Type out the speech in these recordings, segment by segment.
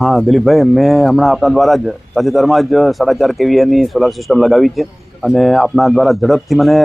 હા, દિલીપભાઈ, મેં હમણાં આપના દ્વારા જ તાજેતરમાં જ સાડા ચાર કેવીએની સોલાર સિસ્ટમ લગાવી છે અને આપના દ્વારા ઝડપથી મને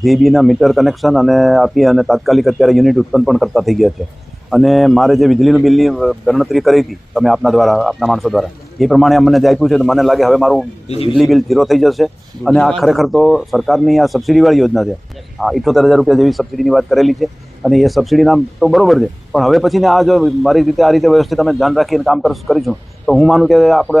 જીબીના મીટર કનેક્શન અને આપી અને તાત્કાલિક અત્યારે યુનિટ ઉત્પન્ન પણ કરતા થઈ ગયા છે. અને મારે જે વીજળીનું બિલની ગણતરી કરી હતી તમે આપના દ્વારા, આપના માણસો દ્વારા, એ પ્રમાણે મને જે આપ્યું છે, તો મને લાગે હવે મારું વીજળી બિલ ઝીરો થઈ જશે અને આ ખરેખર તો સરકારની આ સબસિડીવાળી યોજના છે. આ ઇઠોતેર હજાર રૂપિયા જેવી સબસિડીની વાત કરેલી છે. અને એ સબસિડીના તો બરોબર છે. પણ હવે પછીને આ જો મારી રીતે આ રીતે વ્યવસ્થિત અમે ધ્યાન રાખીને કામ કર કરીશું તો હું માનું કે આપણે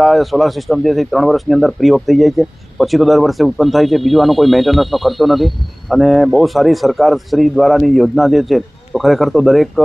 આ સોલાર સિસ્ટમ જે છે એ ત્રણ વર્ષની અંદર ફ્રી ઓફ થઈ જાય છે. પછી તો દર વર્ષે ઉત્પન્ન થાય છે. બીજું આનો કોઈ મેન્ટેનન્સનો ખર્ચો નથી. અને બહુ સારી સરકાર શ્રી દ્વારાની યોજના જે છે તો ખરેખર તો દરેક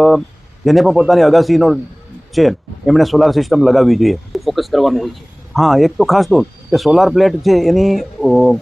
જેને પણ પોતાની અગાસીનો છે એમણે સોલાર સિસ્ટમ લગાવવી જોઈએ. ફોકસ કરવાનું હોય છે. હા એક તો ખાસ તો કે સોલાર પ્લેટ છે એની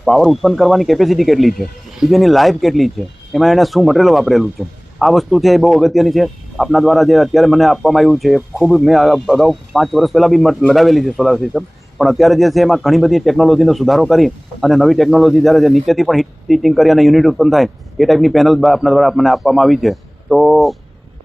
પાવર ઉત્પન્ન કરવાની કેપેસિટી કેટલી છે? બીજું એની લાઈફ કેટલી છે? એમાં એણે શું મટીરિયલ વાપરેલું છે? આ વસ્તુ છે એ બહુ અગત્યની છે. આપના દ્વારા જે અત્યારે મને આપવામાં આવ્યું છે ખૂબ મેં અગાઉ પાંચ વર્ષ પહેલાં બી લગાવેલી છે સોલાર સિસ્ટમ પણ અત્યારે જે છે એમાં ઘણી બધી ટેકનોલોજીનો સુધારો કરી અને નવી ટેકનોલોજી જ્યારે જે નીચેથી પણ હીટ હીટિંગ કરી અને યુનિટ ઉત્પન્ન થાય, એ ટાઈપની પેનલ આપના દ્વારા મને આપવામાં આવી છે. તો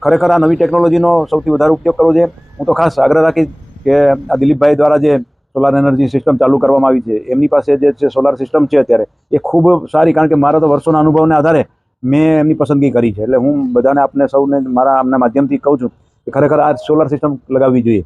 ખરેખર આ નવી ટેકનોલોજીનો સૌથી વધારે ઉપયોગ કરવો છે. હું તો ખાસ આગ્રહ રાખીશ કે આ દિલીપભાઈ દ્વારા જે સોલાર એનર્જી સિસ્ટમ ચાલુ કરવામાં આવી છે, એમની પાસે જે છે સોલાર સિસ્ટમ છે અત્યારે, એ ખૂબ સારી કારણ કે મારા તો વર્ષોના અનુભવને આધારે મેં એમની પસંદગી કરી છે. એટલે હું બધાને આપને સૌને મારા આમના માધ્યમથી કહું છું કે ખરેખર આ સોલાર સિસ્ટમ લગાવવી જોઈએ.